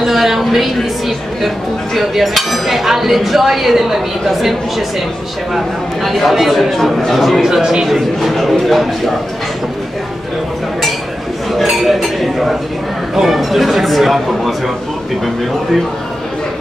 Allora, un brindisi per tutti ovviamente, alle gioie della vita, semplice semplice, guarda, a livello Intanto buonasera a tutti, benvenuti.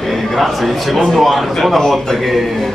Eh, grazie, è la seconda volta che,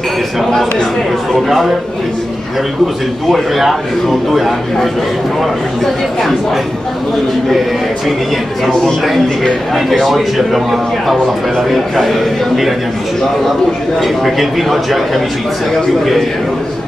che siamo in questo locale. Ero in dubbio se il 2 o 3 anni, sono due anni invece finora, quindi, eh, quindi niente, siamo contenti che anche oggi abbiamo una tavola bella ricca e piena di amici. Eh, perché il vino oggi è anche amicizia, più che,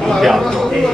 più che altro. E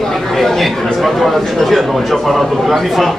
niente, per quanto riguarda la città abbiamo già parlato due anni fa,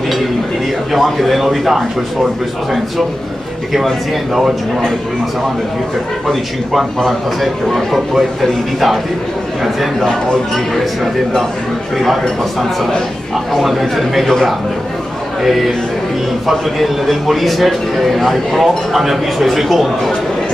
di, di, abbiamo anche delle novità in questo, in questo senso e che un'azienda oggi, come ha detto prima Samantha, circa quasi 50, 47, 48 ettari abitati, un'azienda oggi per essere un'azienda privata è abbastanza, ha una dimensione medio grande. Il, il, fatto del, del Molise eh, ha i pro, a mio avviso, e i suoi contro,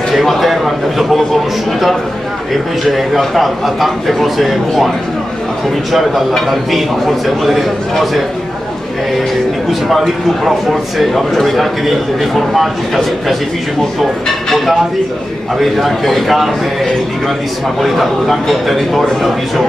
c'è una terra a mio avviso poco conosciuta e invece in realtà ha tante cose buone, a cominciare dal, dal vino, forse è una delle cose eh, di cui si parla di più, però forse avete anche dei, dei formaggi, casifici molto votati, avete anche carne di grandissima qualità, dove anche un territorio a avviso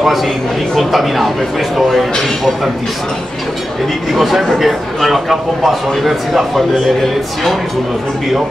quasi incontaminato e questo è, importantissimo. E dico sempre che noi a Campobasso all'università a fare delle, delle lezioni sul, sul bio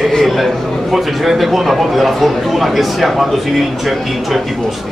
e, e forse ci rende conto a volte della fortuna che si ha quando si vive in certi, in certi posti.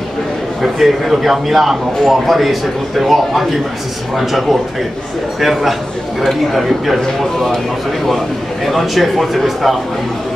Perché credo che a Milano o a Varese tutte, o anche in stessa Franciacorta che terra gradita che piace molto al nostro Nicola e non c'è forse questa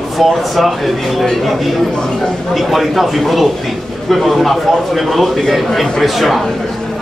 forza di, di, di, di, qualità sui prodotti. Qui abbiamo una forza dei prodotti che è impressionante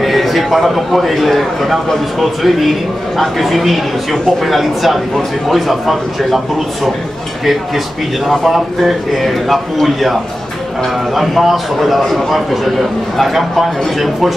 eh, si è parlato un po' del, tornando al discorso dei vini, anche sui vini si è un po' penalizzati forse in Molise al fatto che c'è l'Abruzzo che, che, spinge da una parte, e la Puglia eh, dal basso, poi dall'altra parte c'è la campagna, qui c'è un po'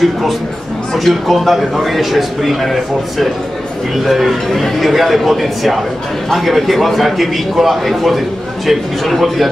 circondato e non riesce a esprimere forse il, il, il, reale potenziale, anche perché forse è anche piccola e forse c'è bisogno forse di,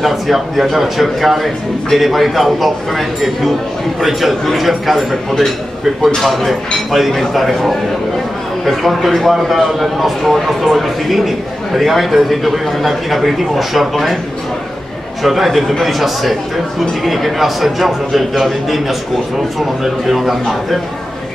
di andare a cercare delle varietà autoctone e più, più pregiate, più ricercate per, poter, per poi farle, farle diventare proprie. Per quanto riguarda il nostro, il nostro, i nostri vini, praticamente ad esempio prima in aperitivo uno Chardonnay Chardonnay del 2017, tutti i vini che noi assaggiamo sono del, della vendemmia scorsa, non sono le nuove annate,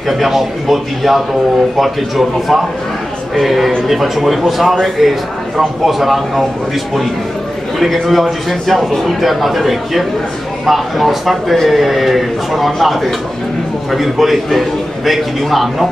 che abbiamo imbottigliato qualche giorno fa, e li facciamo riposare e tra un po' saranno disponibili. Quelle che noi oggi sentiamo sono tutte annate vecchie, ma nonostante sono annate, tra virgolette, vecchie di un anno,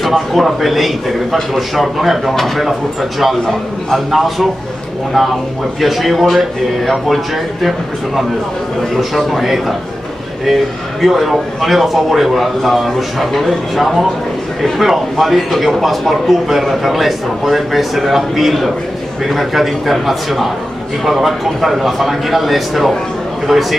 sono ancora belle integre, infatti lo Chardonnay abbiamo una bella frutta gialla al naso una, un piacevole e avvolgente, questo non è lo Chardonnay Eta. E io ero, non ero favorevole allo Chardonnay, diciamo, e però ha detto che è un passepartout per, per l'estero, potrebbe essere l'appeal per i mercati internazionali, in quanto raccontare della falanghina all'estero credo che sia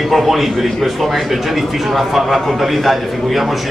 improponibile in questo momento, è già difficile raccontare l'Italia, figuriamoci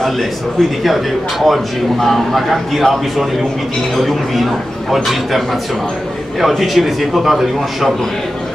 all'estero. Quindi è chiaro che oggi una, una, cantina ha bisogno di un vitino, di un vino, oggi internazionale. E oggi Cile si è dotata di uno Chardonnay.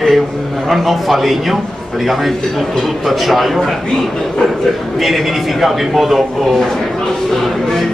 Un, non fa legno, praticamente tutto, tutto acciaio, viene vinificato in modo oh,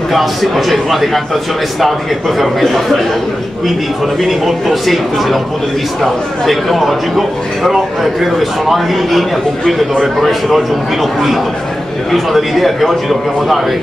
classico, cioè una decantazione statica e poi fermenta a freddo. Quindi sono vini molto semplici da un punto di vista tecnologico, però eh, credo che sono anche in linea con quello che dovrebbero essere oggi un vino pulito io sono dell'idea che oggi dobbiamo dare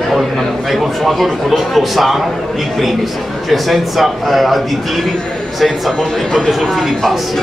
ai consumatori un prodotto sano in primis, cioè senza eh, additivi, senza con, con dei sulfidi bassi.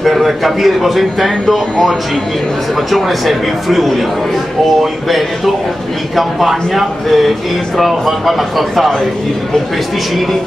Per capire cosa intendo, oggi in, se facciamo un esempio in Friuli o in Veneto, in campagna eh, entrano, vanno a trattare con pesticidi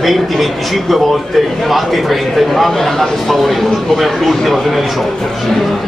20-25 volte, ma anche 30 in un anno in annate sfavorevoli, come l'ultima 2018.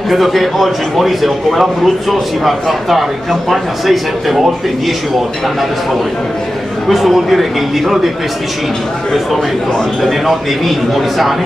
Credo che oggi il Molise o come l'Abruzzo si va a trattare in campagna 6-7 volte, 10 volte in annate sfavorevoli. Questo vuol dire che il livello dei pesticidi in questo momento nei, nei vini molisani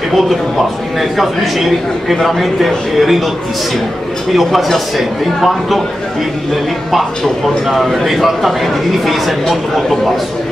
è molto più basso, nel caso di Ceri è veramente eh, ridottissimo, quindi o quasi assente, in quanto l'impatto uh, dei trattamenti di difesa è molto molto basso.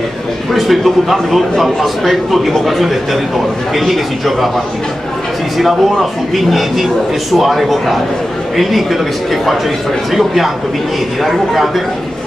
Questo è dovuto anche a un di vocazione del territorio, perché è lì che si gioca la partita. Si, si lavora su vigneti e su aree vocate. È lì credo che, che faccia differenza. Io pianto vigneti in aree vocate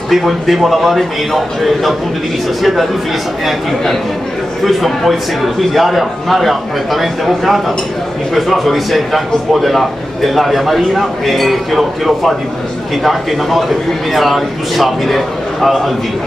devo, devo lavorare meno eh, dal punto di vista sia della difesa e anche in cantina. Questo è un po' il segreto, quindi un'area prettamente evocata, in questo caso risente anche un po' dell'aria dell marina e che lo, che lo fa di, che dà anche una notte più minerali, più sabile al, al vino.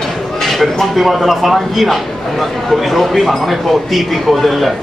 Per quanto riguarda la falanghina, come dicevo prima, non è proprio tipico del,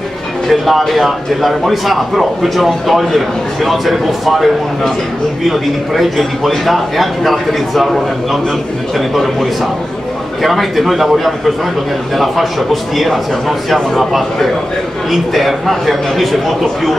dell'area dell molisana, però questo non toglie che non se ne può fare un, un vino di, pregio e di qualità e anche caratterizzarlo nel, nel, nel territorio molisano. Chiaramente noi lavoriamo in questo momento nel, nella fascia costiera, non siamo nella parte interna, che a mio avviso è molto più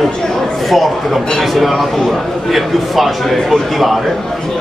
forte da un punto di vista della natura, è più facile coltivare,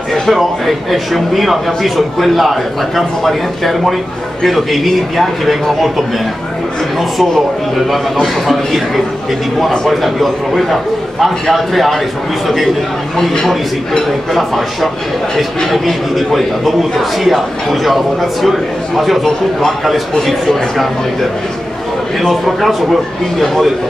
eh, però esce un vino a mio avviso in quell'area tra Campomarino e Termoli, credo che i vini bianchi vengono molto bene. Non solo il, la, la, nostra famiglia che, che, è di buona qualità, di ottima qualità, ma anche altre aree, sono visto che il Molise in in quella fascia esprime vini di qualità, dovuto sia alla vocazione, ma sia soprattutto anche all'esposizione che hanno terreni. Nel nostro caso quindi abbiamo detto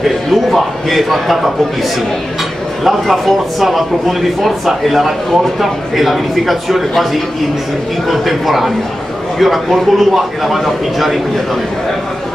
che l'uva viene trattata pochissimo, L'altra forza, l'altro punto di forza è la raccolta e la vinificazione quasi in, in, in contemporanea. Io raccolgo l'uva e la vado a pigiare immediatamente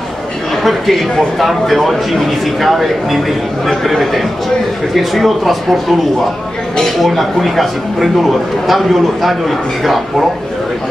perché è importante oggi vinificare nel, nel, breve tempo? Perché se io trasporto l'uva o, o, in alcuni casi prendo l'uva, taglio, taglio il grappolo,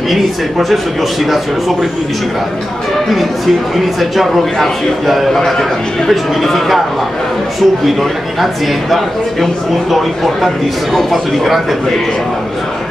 inizia il processo di ossidazione sopra i 15 gradi, quindi si inizia già a rovinarsi la, la materia prima. Invece vinificarla subito in azienda è un punto importantissimo, un fatto di grande pregio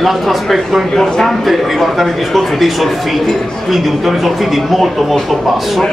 l'altro aspetto importante riguardava il discorso dei solfiti, quindi un tono di solfiti molto molto basso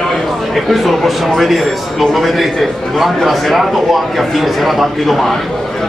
e questo lo possiamo vedere, lo, vedrete durante la serata o anche a fine serata, anche domani,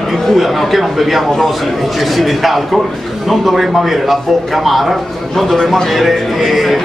in cui a meno che non beviamo dosi eccessive di alcol non dovremmo avere la bocca amara, non dovremmo avere eh,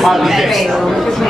mal di testa,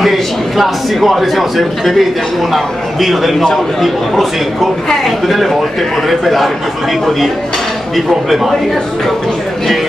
che è classico, ad esempio se bevete un vino del nord tipo prosecco, tutte delle volte potrebbe dare questo tipo di di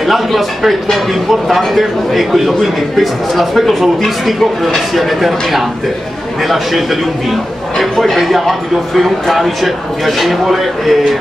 L'altro aspetto importante è quello, quindi l'aspetto salutistico sia determinante nella scelta di un vino. E poi vediamo anche di offrire un calice piacevole e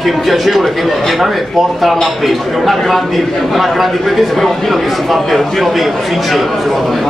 che è piacevole che, che veramente porta alla pena, che non ha grandi, non ha grandi però è un vino che si fa bene, un vino vero, sincero secondo me.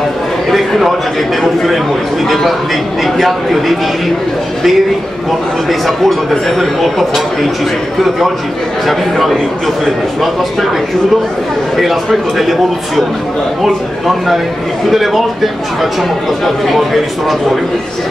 Ed è quello oggi che deve offrire il Molise, quindi dei, dei, dei, piatti o dei vini veri con, con dei sapori, con delle sensazioni molto forti e incisivi. Credo che oggi siamo in grado di, di offrire questo. L'altro aspetto, e chiudo, è l'aspetto dell'evoluzione. Il più delle volte ci facciamo, rivolgo ai ristoratori,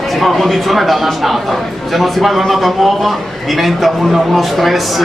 si fa condizionare dall'annata. Se non si fa dall'annata nuova diventa un, uno stress stress,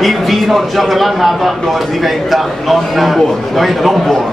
il vino già per l'annata diventa non, non buono. Non buono.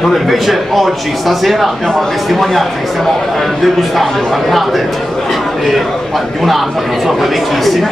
Dove invece oggi, stasera, abbiamo la testimonianza che stiamo eh, degustando annate eh, di un anno, non sono vecchissime,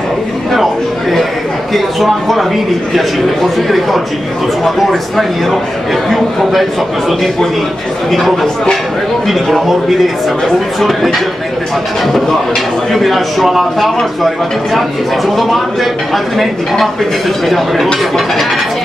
però eh, che sono ancora vini piacevoli. Posso dire che oggi il consumatore straniero è più propenso a questo tipo di, di prodotto, quindi con la morbidezza, l'evoluzione leggermente maggiore. Io vi lascio alla tavola, sono arrivati i piatti, se ci sono domande, altrimenti buon appetito ci vediamo per i vostri appuntamenti.